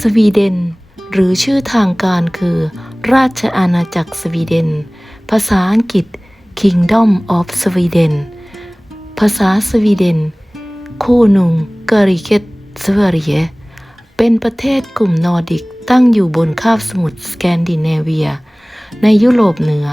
สวีเดน หรือชื่อทางการคือ ราชอาณาจักรสวีเดน ภาษาอังกฤษ Kingdom of Sweden ภาษาสวีเดน คูนุงเกริเกตสเวเรียเป็นประเทศกลุ่มนอร์ดิกตั้งอยู่บนคาบสมุทรสแกนดิเนเวีย ในยุโรปเหนือ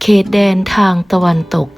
เขตแดนทางตะวันตก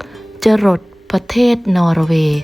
จรดประเทศนอร์เวย์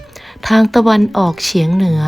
ทางตะวันออกเฉียงเหนือ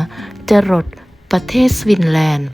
จรดประเทศสวินแลนด์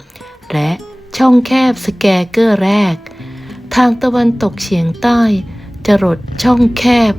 และช่องแคบสแกเกอร์แรก ทางตะวันตกเฉียงใต้ จรดช่องแคบ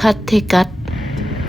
คัตเทกัต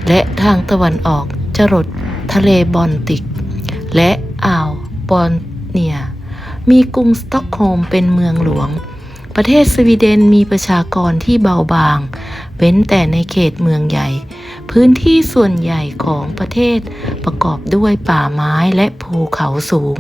และทางตะวันออกจรดทะเลบอลติก และอ่าวบอลเนีย มีกรุงสต็อกโฮล์มเป็นเมืองหลวง ประเทศสวีเดนมีประชากรที่เบาบาง เว้นแต่ในเขตเมืองใหญ่ พื้นที่ส่วนใหญ่ของประเทศประกอบด้วยป่าไม้และภูเขาสูง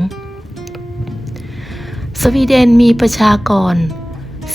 สวีเดนมีประชากร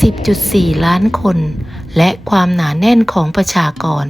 10.4 ล้านคน และความหนาแน่นของประชากร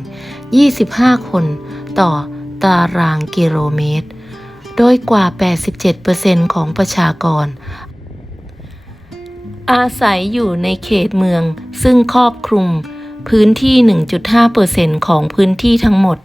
25 คนต่อตารางกิโลเมตร โดยกว่า 87%ของประชากร อาศัยอยู่ในเขตเมืองซึ่งครอบคลุมพื้นที่ 1.5%ของพื้นที่ทั้งหมด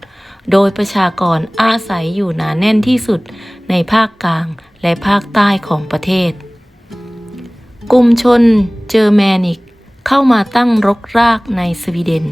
โดยประชากรอาศัยอยู่หนาแน่นที่สุดในภาคกลางและภาคใต้ของประเทศ กลุ่มชนเจอร์แมนิก เข้ามาตั้งรกรากในสวีเดน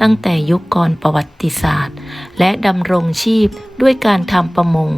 ตั้งแต่ยุคก่อนประวัติศาสตร์ และดำรงชีพด้วยการทำประมง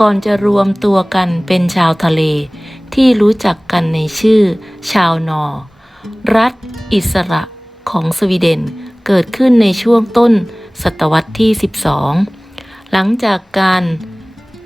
ก่อนจะรวมตัวกันเป็นชาวทะเล ที่รู้จักกันในชื่อ ชาวนอร์รัฐอิสระของสวีเดนเกิดขึ้นในช่วงต้นศตวรรษที่ 12 หลังจากการ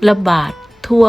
ระบาดทั่ว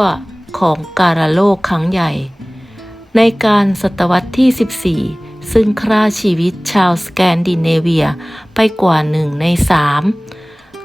ของการโรคครั้งใหญ่ ในการศตวรรษที่ 14 ซึ่งฆ่าชีวิตชาวสแกนดิเนเวียไปกว่าหนึ่งในสาม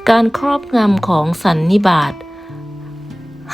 การครอบงำของสันนิบาต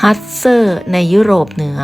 ฮัตเซอร์ในยุโรปเหนือ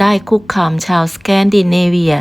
ได้คุกคามชาวสแกนดิเนเวีย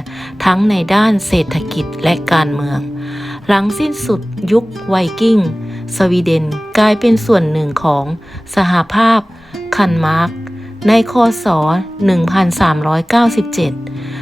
ทั้งในด้านเศรษฐกิจและการเมือง หลังสิ้นสุดยุคไวกิ้ง สวีเดนกลายเป็นส่วนหนึ่งของสหภาพคันมาร์กในคศ 1397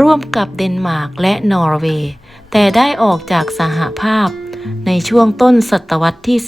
ร่วมกับเดนมาร์กและนอร์เวย์แต่ได้ออกจากสหภาพในช่วงต้นศตวรรษที่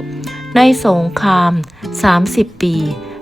16 ในสงคราม 30 ปี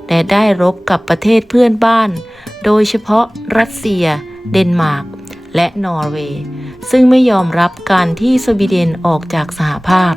และได้รบกับประเทศเพื่อนบ้าน โดยเฉพาะรัสเซีย เดนมาร์ก และนอร์เวย์ ซึ่งไม่ยอมรับการที่สวีเดนออกจากสหภาพ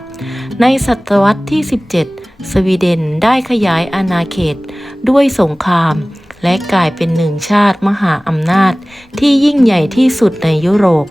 ในศตวรรษที่ 17 สวีเดนได้ขยายอาณาเขตด้วยสงคราม และกลายเป็นหนึ่งชาติมหาอำนาจที่ยิ่งใหญ่ที่สุดในยุโรป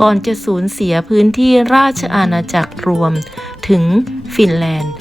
ก่อนจะสูญเสียพื้นที่ราชอาณาจักรรวมถึงฟินแลนด์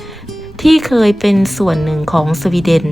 ที่เคยเป็นส่วนหนึ่งของสวีเดน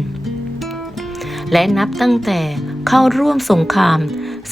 และนับตั้งแต่เข้าร่วมสงคราม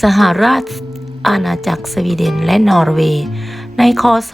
สหราชอาณาจักรสวีเดนและนอร์เวย์ ในคศ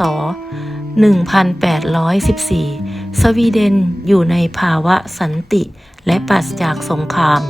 1814 สวีเดนอยู่ในภาวะสันติ และปราศจากสงคราม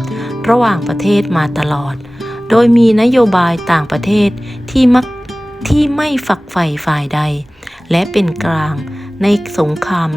ระหว่างประเทศมาตลอด โดยมีนโยบายต่างประเทศที่มักที่ไม่ฝักใฝ่ฝ่ายใด และเป็นกลางในสงคราม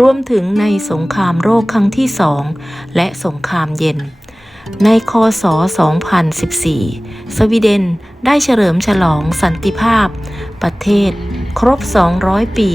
รวมถึงในสงครามโลกครั้งที่สองและสงครามเย็น ในคศ 2014 สวีเดนได้เฉลิมฉลองสันติภาพ ประเทศ ครบ 200 ปี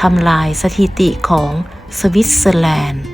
ทำลายสถิติของสวิตเซอร์แลนด์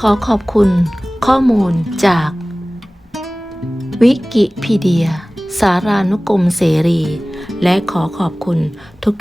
ขอขอบคุณข้อมูลจาก วิกิพีเดีย สารานุกรมเสรี และขอขอบคุณ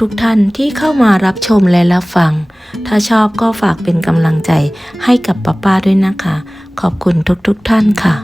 ทุกๆทท่านที่เข้ามารับชมและรับฟัง ถ้าชอบก็ฝากเป็นกำลังใจให้กับป้าป้าด้วยนะคะ ขอบคุณทุกๆทท่านค่ะ